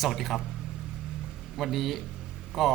สวัสดีครับ วันนี้ก็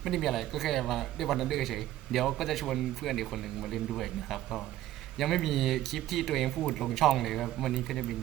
ไม่ได้มีอะไรก็แค่มาเล่นวันนั้นด้วยเฉยเดี๋ยวก็จะชวนเพื่อนอีกคนหนึ่งมาเล่นด้วยนะครับ ก็ยังไม่มีคลิปที่ตัวเองพูดลงช่องเลยครับวันนี้ก็จะเป็น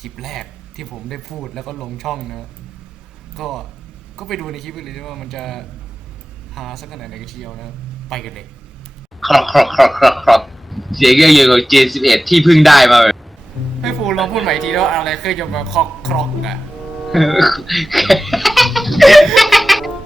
คลิปแรกที่ผมได้พูดแล้วก็ลงช่องนะก็ก็ไปดูในคลิปเลยว่ามันจะหาสักขนาดไหนกันเชียวนะไปกันเลยครับครับครับครับครับเสียงเยอะๆกว่า J11 ที่เพิ่งได้มาแบบให้ฟูลองพูดใหม่อีกทีแล้วาอะไรเคยจะมาครอกครอกอะ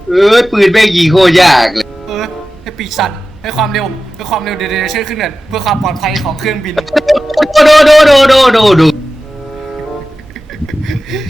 เออปืนแม่งยิงโคตรยากเลยเออให้ปีกสั่นให้ความเร็วให้ความเร็วเดเดเช่นขึ้นหน่อยเพื่อความปลอดภัยของเครื่องบินโดโดโดโดโดโด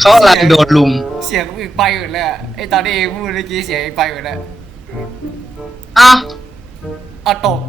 เขากำลังโดนลุม เสียงอีกไปอื่นเลยอะไอตอนที่เองพูดเมื่อกี้เสียงอีกไปอื่นแล้วอะเอาตก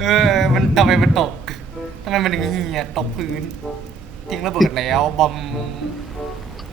เออมันทำไมมันตกทำไมมันถึงเหียตกพื้น ทิ้งระเบิดแล้วบอม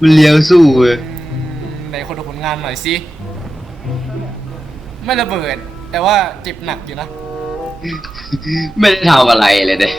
มันเลี้ยวสู้เว้ยอืมไหนคนดูผลงานหน่อยสิ ไม่ระเบิด แต่ว่าเจ็บหนักอยู่นะ ไม่ได้ทำอะไรเลยเนี่ย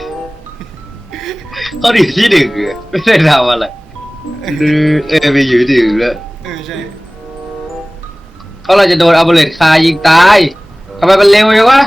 เขาอยู่ที่หนึ่งอะไม่ได้ทำอะไรเออเออไปอยู่ที่หนึ่งแล้วเออใช่เขาเราจะโดนอัลเบเลตคายิงตายทำไมมันเร็วจังวะ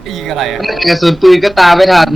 ไอ้ยิงอะไรอะกระสุนปืนก็ตามไม่ทัน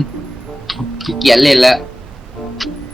ขี้เกียจเล่นแล้ว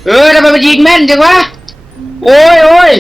เออทำไมมันยิงแม่นจังวะ โอ้ยโอ้ย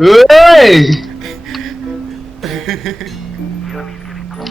เอ้ย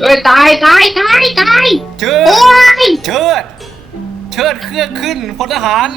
เอ้ยตายตายตายตายเชิดโอ้ยเชิดเชิดเครื่องขึ้นพลทหาร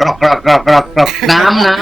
กรอกกรอกกรอกกรอกกรอกน้ำน้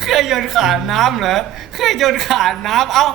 เครื่องยนต์ขาดน้ำเหรอเครื่องยนต์ขาดน้ำเอ้าำ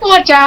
โอ้จ้า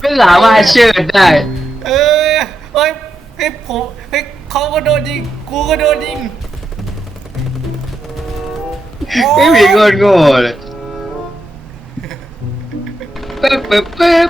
ไม่สามารถเชื่อได้เออเฮ้ยเฮ้ยผมเฮ้ยเขาก็โดนยิงกูก็โดนยิงโอ้ไม่มีคนโง่เลยเป๊บเป๊บเป๊บ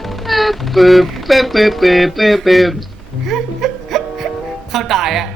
เป๊บเป๊บเป๊บเป๊บเป๊บเป๊บเขาตายอะ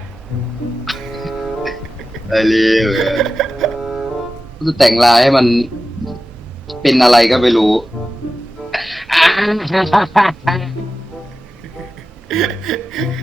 อะไรเลยจะแต่งลายให้มันเป็นอะไรก็ไม่รู้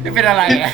ไม่เป็นอะไรอะ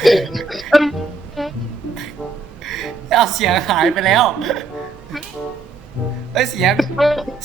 เอาเสียงหายไปแล้วเอ้ยเสียง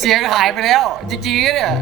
เสียงหายไปแล้ว จริงๆเนี่ย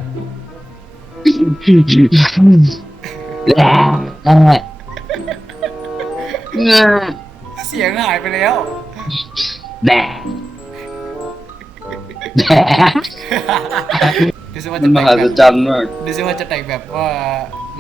เสียงหายไปแล้ว แดดแดด ดูสิว่ามัจะนมแต่งหัแบศบจรรย์มากดูสิว่าจะแต่งแบบว่า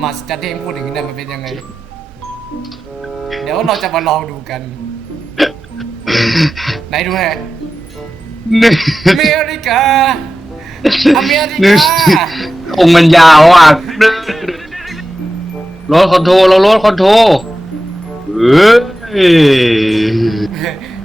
มาสจันที่เองพูดอย่างนี้เนี่ยมันเป็นยังไง เดี๋ยวเราจะมาลองดูกัน ไหนดูแฮะอเมริกาอเมริกา องค์มันยาวอะรถคอนโทรเรารถคอนโทรเอ้ย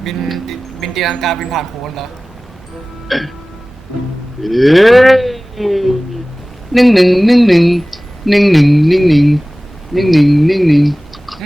บินบินตีลังกาบินผ่านโพ้นเหรอเอ้ย หนึ่งหนึ่งหนึ่งหนึ่งหนึ่งหนึ่งหนึ่งหนึ่งหนึ่งหนึ่งหนึ่งหนึ่ง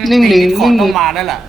หนึ่งหนึ่งตีของต้องมานั่นแหละ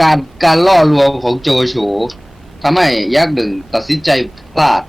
การการล่อลวงของโจโฉทำให้ยักษ์หนึ่งตัดสินใจพลาด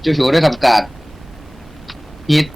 โจโฉได้ทำการฮิต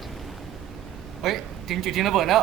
เฮ้ย ถึงจุดที่ระเบิดแล้ว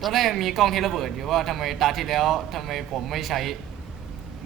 ตอนแรกมีกล้องที่ระเบิดอยู่ว่าทำไมตาที่แล้วทำไมผมไม่ใช้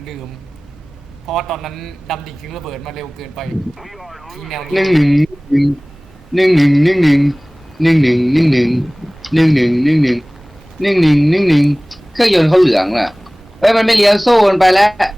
ลืม เพราะว่าตอนนั้นดำดิ่งทิ้งระเบิดมาเร็วเกินไปที่แนวหนี้นึ่งหนึ่งหนึ่งหนึ่งหนึ่งหนึ่งหนึ่งหนึ่งหนึ่งหนึ่งหนึ่งหนึ่งหนึ่งหนึ่งหนึ่งหนึ่งหนึ่งเครื่องยนต์เขาเหลืองน่ะเฮ้ยมันไม่เลี้ยวสู้มันไปแล้ว อะ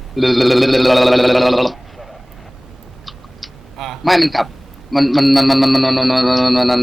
ไม่มันกลับ มันมันมันมันมันมันมันมันมันมันมันมัน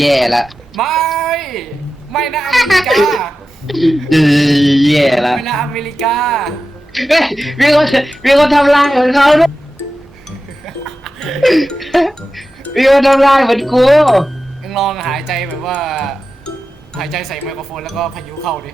แย่ละไม่ ไม่นะอเมริกาแย่ละไม่นะอเมริกาเฮ้ยมีคนมีคนทำลายเหมือนเขาด้วยมีคนทำลายเหมือนกูยังลองหายใจแบบว่า หายใจใส่ไมโครโฟนแล้วก็พายุเข้าดิ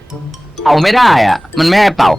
เอาไม่ได้อะ มันไม่ให้เป่า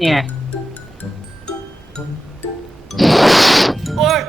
เนี่ยโอ้ย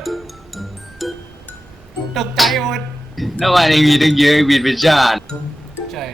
ตกใจหมด แล้ววันนี้มีตั้งเยอะบินเป็นชาติใช่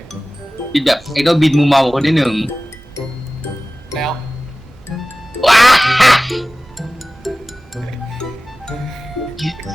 บินแบบไอ้ต้องบินมุมเมาคนที่หนึ่งแล้ว ว้า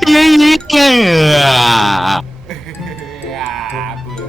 อ่าเบื่อ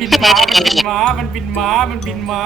บินม้ามันบินม้ามันบินม้ามันบินม้า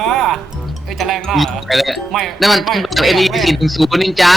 เอ้ยจะแรงหน้าเหรอไปเลยไม่นั่นมันไม่เอ็มไม่อีอยากแลสี่กหนึ่งศูนย์นินจา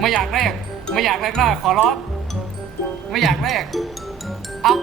ไม่อยากแลกไม่อยากแลกหน้าขอร้องไม่อยากแลกเอ้า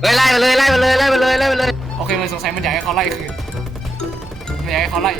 เฮ้ยไล่มาเลยไล่มาเลยไล่มาเลยไล่มาเลยโอเคมันสงสัยมันอยากให้เขาไล่คืนมันอยากให้เขาไล่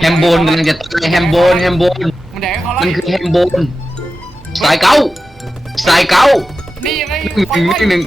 แฮมโบนกำลังจะตายแฮมโบนแฮมโบนมันอยากให้เขาไล่มันคือแฮมโบนสายเก้าสายเก้านี่ไงหนึ่งไฟหนึ่งไหม้หนึ่ง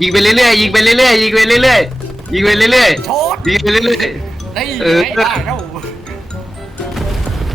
ยิงไปเรื่อยๆยิงไปเรื่อยๆยิงไปเรื่อยๆยิงไปเรื่อยโชดๆยิงไปเรื่อย ได้เออไม่ได้แล้ว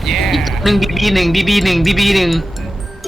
เย้ๆหนึ่งบีบีหนึ่งบีบีหนึ่งบีบีหนึ่ง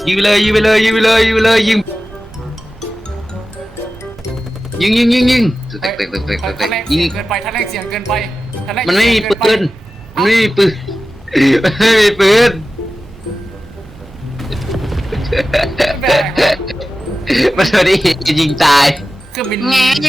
ยิงไปเลยยิงไปเลยยิงไปเลยยิงไปเลยยิงยิงยิงยิงยิงตึกตึกตึกตึกตึกตึถ้ากแรกยิเสียงงเกินไปถ้าแรกเสียงเกินไปถ้าแรกมันไม่มีเสียงเกิปืนมันไม่มีปืนมันไม่มีปืนไม่เป็นไรวะมันโดนได้ยิงตายเครื่องบินเ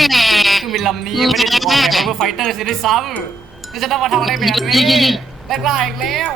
ครื่องบินลำนี้ไม่ได้ถูกออกแบบมาเพื่อไฟเตอร์ซิด้วยซ้ำ แล้วจะต้องมาทำอะไรแบบยินี้งยิงยิงแรกไล่อีกแล้ว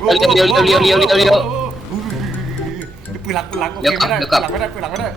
เร็วเร็วเร็วเร็วเร็วเร็วเร็ว ปืนหลังปืนหลังโอเดี๋เคยวก่อนไม่ได้เดี๋ยวก่ปือนนหลังไม่ได้ปืนหลังไม่ได้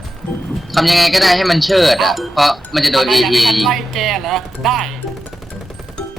ทำยังไงก็ได้ให้มันเชิดอะ เพราะมันจะโดนเออยากทีให้ฉันไล่แกเหรอได้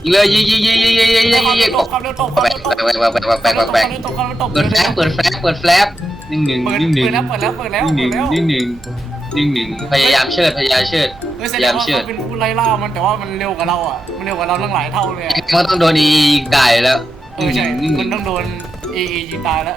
ยิงเลยยิงยิงยิงยิงยิงยิงยิงยิงตกความเร็วตกความแบเร็กวตกแบกแบกแบกแบกแบกแบกตกความเร็วตกเปิดแฟลชเปิดแฟลชเปิดแฟลชหนึ่งหนึ่งเปิดหนึ่งหนึ่งเปิดแล้วเปิดแล้วเปิดแล้วหนึ่งเปิดแล้วหนึ่งหนึ่งห นึ่งหนึ่งพยายามเชิดพยายามเชิดเฮ้ยพแสดยายางมว่าเชิดเขาเป็นผู้ไล่ล่ามันแต่ว่ามันเร็วกว่าเราอะ มันเร็วกว่าเราตั้งหลายเท่าเลยอะมันต้องโดนอียิงตายแล้วเออใช่หนึ่งหมันึ่นงต้องโดนเอเอยิงตายแล้ว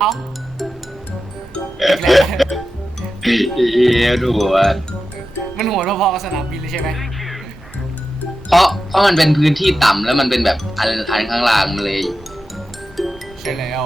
เอ้าอีกแล้วเอ้ยดูว่ามันโหัวพอๆกับสนามบินเลยใช่ไหมเพราะเพราะมันเป็นพื้นที่ต่ำแล้วมันเป็นแบบอันอันข้างล่างมันเลย ใช่แล้ว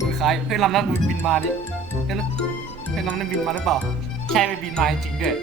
มันคล้ายเฮ้ยลำนั้นบินมาดิเฮ้ยนะ เฮ้ยลำนั้นบินมาหรือเปล่า ใช่ไปบินมาจริงๆด้วย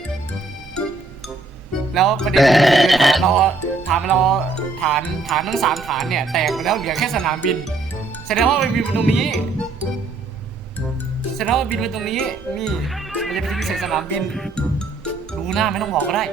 แล้วประเด็นคือฐานเราฐานเราฐานฐานทั้งสามฐานเนี่ย แตกไปแล้วเหลือแค่สนามบิน แสดงว่ามันบินมาตรงนี้ แสดงว่าบินมาตรงนี้ นี่มันจะไปทิ้งใส่สนามบิน รู้หน้าไม่ต้องบอกก็ได้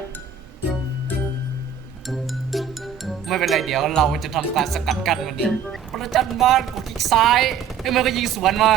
ไม่เป็นไรเดี๋ยวเราจะทำการสกัดกั้นมันเองประจันบานกดคลิกซ้ายเฮ้ยมันก็ยิงสวนมา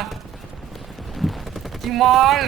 ยิงมัน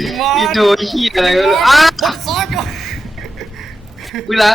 ยิงมันนี่โดนขี้อะไรก็รู้อ้ากดซ้ายก่อนเวลา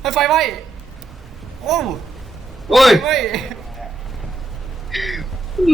ไฟไฟไหม้โอ้โอ้ยไฟไหม้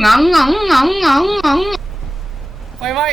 หงังหงังหงังหงังหงังไฟไหม้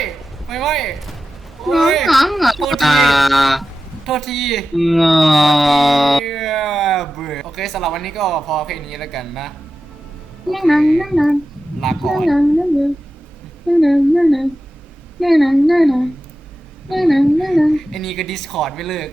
ไฟไหม้หโอ้ยงังหงังโทษทีอ่าโทษทีงาเบื่อเบื่อโอเคสำหรับวันนี้ก็พอแค่นี้แล้วกันนะ นั่งนั่งนั่งนั่งลาก่อน ไอ้นี่ก็ดิสคอร์ดไปเลย